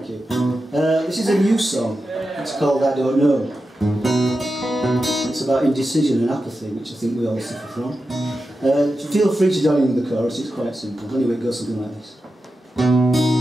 Thank you. Uh, this is a new song. It's called I Don't Know. It's about indecision and apathy, which I think we all suffer from. Uh, feel free to join in the chorus, it's quite simple. Anyway, it goes something like this.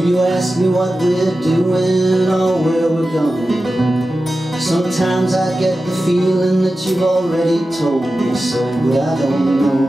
When you ask me what we're doing or where we're going Sometimes I get the feeling that you've already told me so But I don't know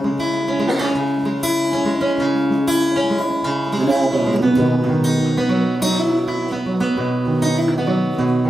And I don't know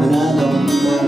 I don't know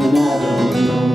And I don't know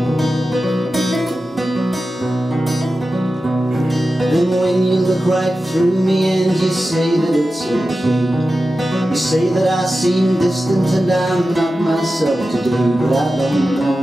And when you right through me and you say that it's okay. You say that I seem distant and I'm not myself today But I don't know.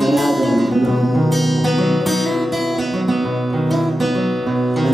I don't know.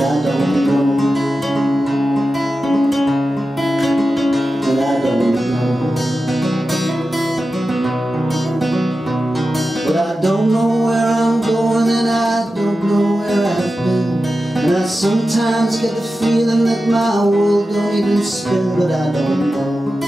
I don't know. And I don't know. But I don't know where sometimes get the feeling that my world don't even spin But I don't know.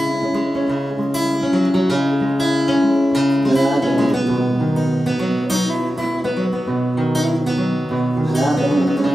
And I don't know. And I don't know.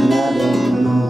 And I don't know.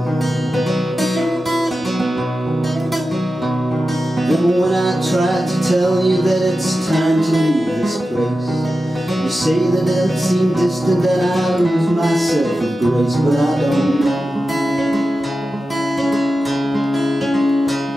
And when I try to tell you that it's time to leave this place You say that it seems distant and I lose myself of grace But I don't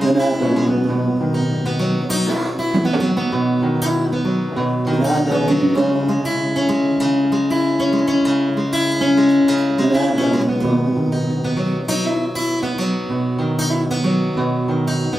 And I don't And I don't know.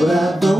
But I don't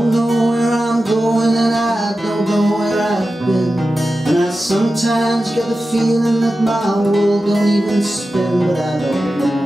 sometimes get the feeling that my world don't even spin But I know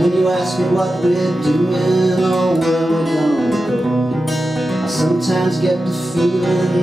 when you ask me what we're doing or where we're gonna go I sometimes get the feeling